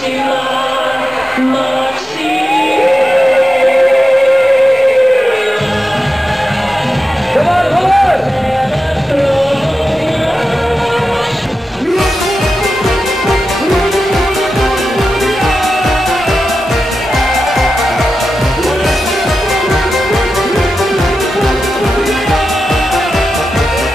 Shiva,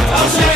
I'm saying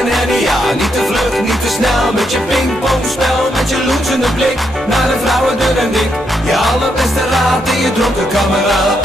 en hernia Niet te vlug, niet te snel. Met je pingpongspel Met je loensende blik. Naar de vrouwen dun en dik. Je allerbeste raad in je dronken kameraad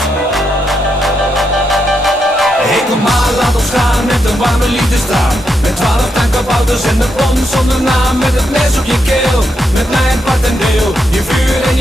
Hey kom maar, laat ons gaan met een warme liefde staan. Met twaalf tankkabouters en de bom zonder naam. Met het mes op je keel, met mijn part en deel. Je vuur en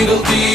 little deal.